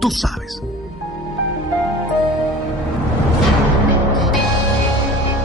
Tú sabes.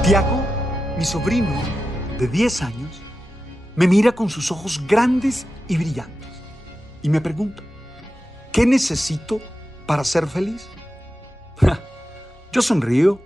Tiago, mi sobrino de 10 años, me mira con sus ojos grandes y brillantes y me pregunta, ¿qué necesito para ser feliz? Yo sonrío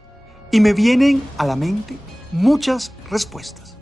y me vienen a la mente muchas respuestas.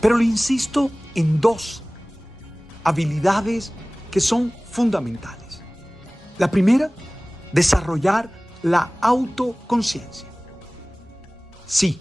Pero le insisto en dos habilidades que son fundamentales. La primera, desarrollar la autoconciencia. Sí,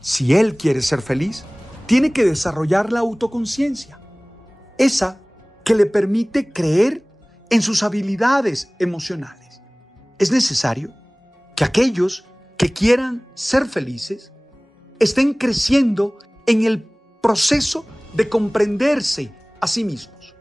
si él quiere ser feliz, tiene que desarrollar la autoconciencia. Esa que le permite creer en sus habilidades emocionales. Es necesario que aquellos que quieran ser felices estén creciendo en el proceso de comprenderse a sí mismos.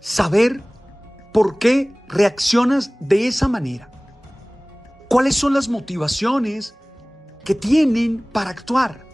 Saber por qué reaccionas de esa manera. ¿Cuáles son las motivaciones que tienen para actuar?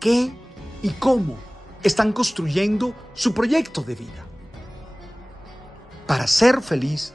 ¿Qué y cómo están construyendo su proyecto de vida? Para ser feliz,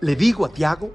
le digo a Tiago,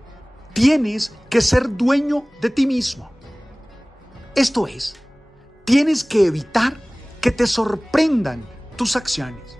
tienes que ser dueño de ti mismo. Esto es, tienes que evitar que te sorprendan tus acciones.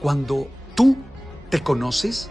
Cuando tú te conoces,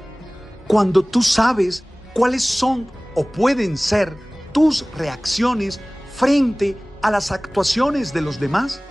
cuando tú sabes cuáles son o pueden ser tus reacciones frente a las actuaciones de los demás,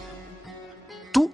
tú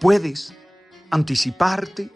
puedes anticiparte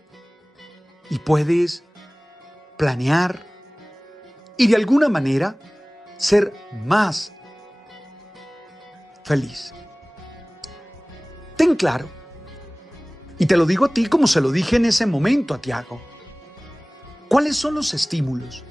y puedes planear y de alguna manera ser más feliz. Ten claro, y te lo digo a ti como se lo dije en ese momento a Tiago, ¿cuáles son los estímulos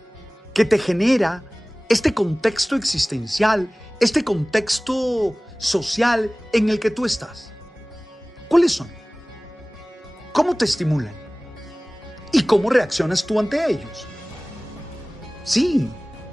que te genera este contexto existencial, este contexto social en el que tú estás? ¿Cuáles son? ¿Cómo te estimulan? ¿Y cómo reaccionas tú ante ellos? Sí,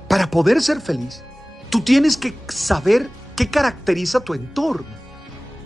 para poder ser feliz, tú tienes que saber qué caracteriza tu entorno.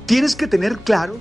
Tienes que tener claro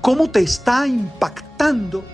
cómo te está impactando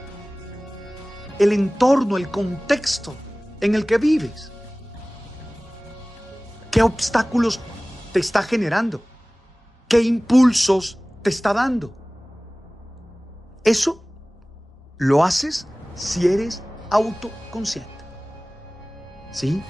el entorno, el contexto en el que vives. ¿Qué obstáculos te está generando? ¿Qué impulsos te está dando? Eso lo haces si eres autoconsciente. ¿Sí?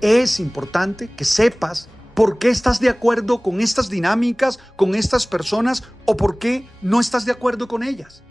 Es importante que sepas por qué estás de acuerdo con estas dinámicas, con estas personas o por qué no estás de acuerdo con ellas.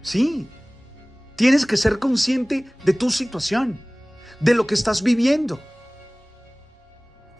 Sí, tienes que ser consciente de tu situación, de lo que estás viviendo,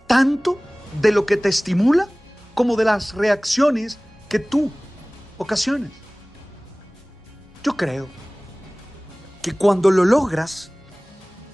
tanto de lo que te estimula como de las reacciones que tú ocasionas. Yo creo que cuando lo logras,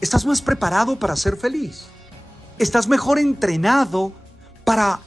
estás más preparado para ser feliz. Estás mejor entrenado para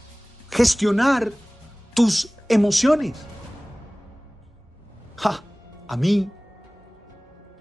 gestionar tus emociones. a mí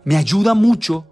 me ayuda mucho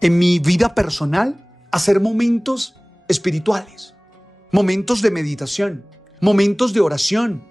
en mi vida personal hacer momentos espirituales, momentos de meditación, momentos de oración,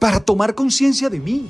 para tomar conciencia de mí,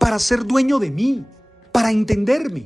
para ser dueño de mí, para entenderme,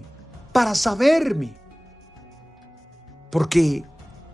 para saberme. Porque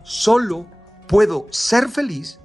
solo puedo ser feliz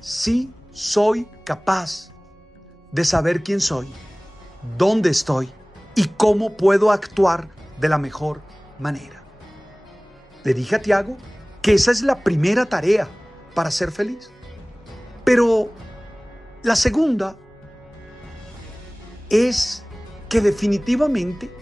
si soy capaz de saber quién soy, dónde estoy y cómo puedo actuar de la mejor manera. Le dije a Tiago que esa es la primera tarea para ser feliz. Pero la segunda es que definitivamente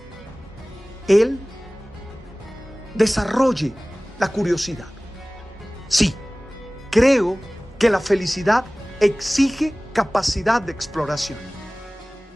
él desarrolle la curiosidad. Sí, creo que la felicidad exige capacidad de exploración.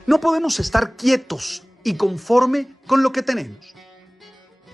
No podemos estar quietos y conforme con lo que tenemos.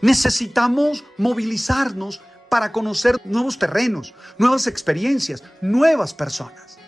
Necesitamos movilizarnos para conocer nuevos terrenos, nuevas experiencias, nuevas personas.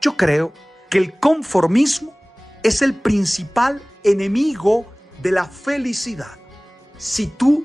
Yo creo que el conformismo es el principal enemigo de la felicidad. Si tú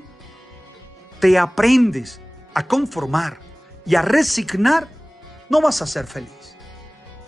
te aprendes a conformar y a resignar, no vas a ser feliz.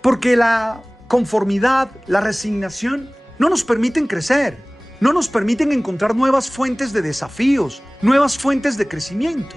Porque la conformidad, la resignación, no nos permiten crecer, no nos permiten encontrar nuevas fuentes de desafíos, nuevas fuentes de crecimiento.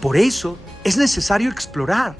Por eso es necesario explorar,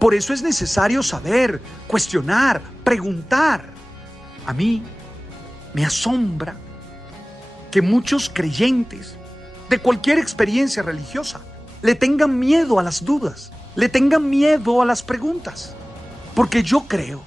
por eso es necesario saber, cuestionar, preguntar. A mí me asombra que muchos creyentes de cualquier experiencia religiosa le tengan miedo a las dudas, le tengan miedo a las preguntas. Porque yo creo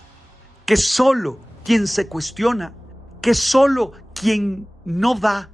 que solo quien se cuestiona, que solo quien no da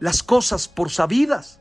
las cosas por sabidas,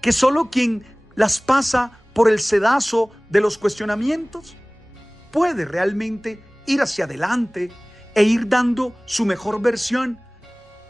que solo quien las pasa por el sedazo de los cuestionamientos, puede realmente ir hacia adelante e ir dando su mejor versión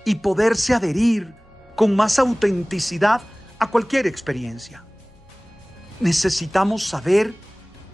y poderse adherir con más autenticidad a cualquier experiencia. Necesitamos saber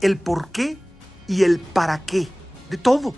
el por qué y el para qué de todo.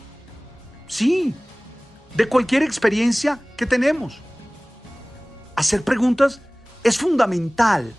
Sí, de cualquier experiencia que tenemos. Hacer preguntas es fundamental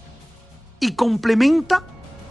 y complementa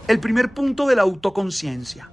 el primer punto de la autoconciencia.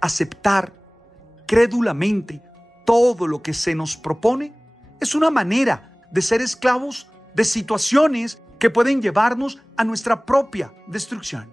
Aceptar crédulamente todo lo que se nos propone es una manera de ser esclavos de situaciones que pueden llevarnos a nuestra propia destrucción.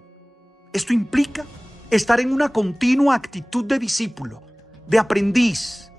Esto implica estar en una continua actitud de discípulo, de aprendiz.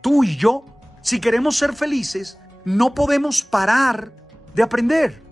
Tú y yo, si queremos ser felices, no podemos parar de aprender.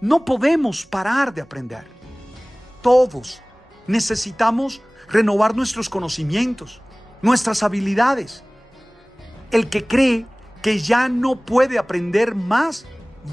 No podemos parar de aprender. Todos necesitamos renovar nuestros conocimientos, nuestras habilidades. El que cree que ya no puede aprender más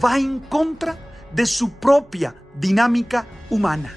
va en contra de su propia dinámica humana.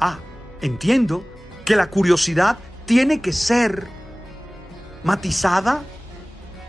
Ah, entiendo que la curiosidad tiene que ser matizada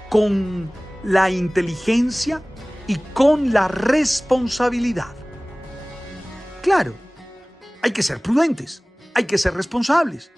con la inteligencia y con la responsabilidad. Claro, hay que ser prudentes, hay que ser responsables,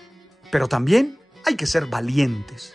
pero también hay que ser valientes.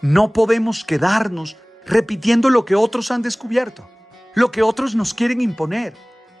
No podemos quedarnos repitiendo lo que otros han descubierto, lo que otros nos quieren imponer,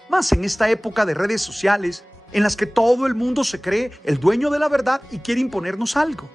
más en esta época de redes sociales en las que todo el mundo se cree el dueño de la verdad y quiere imponernos algo.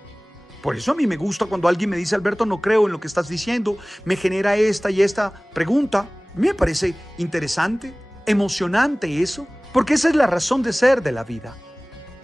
Por eso a mí me gusta cuando alguien me dice, Alberto, no creo en lo que estás diciendo, me genera esta y esta pregunta. Me parece interesante, emocionante eso, porque esa es la razón de ser de la vida.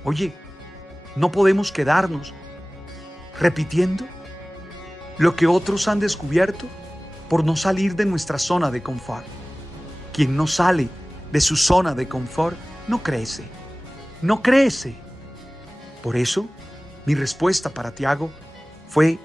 Oye, no podemos quedarnos repitiendo lo que otros han descubierto por no salir de nuestra zona de confort. Quien no sale de su zona de confort no crece, no crece. Por eso, mi respuesta para Tiago fue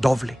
doble.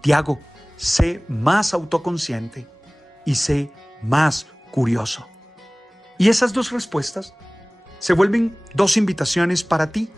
Tiago, sé más autoconsciente y sé más curioso. Y esas dos respuestas se vuelven dos invitaciones para ti,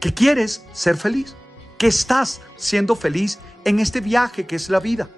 que quieres ser feliz que estás siendo feliz en este viaje que es la vida,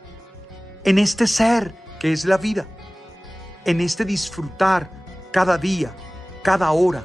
en este ser que es la vida, en este disfrutar cada día, cada hora,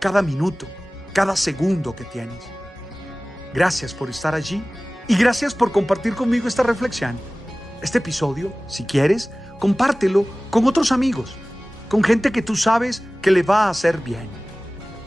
cada minuto, cada segundo que tienes. Gracias por estar allí Y gracias por compartir conmigo esta reflexión. Este episodio, si quieres, compártelo con otros amigos, con gente que tú sabes que le va a hacer bien.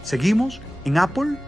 Seguimos en Apple,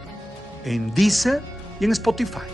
en Deezer y en Spotify.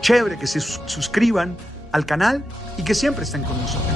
Chévere que se suscriban al canal y que siempre estén con nosotros.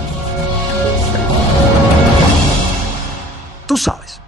Tú sabes.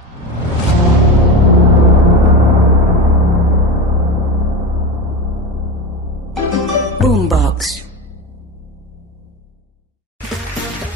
Boombox.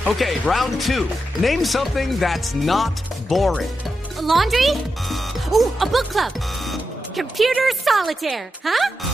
Okay, round two. Name something that's not boring. A laundry? Ooh, a book club. Computer solitaire, huh?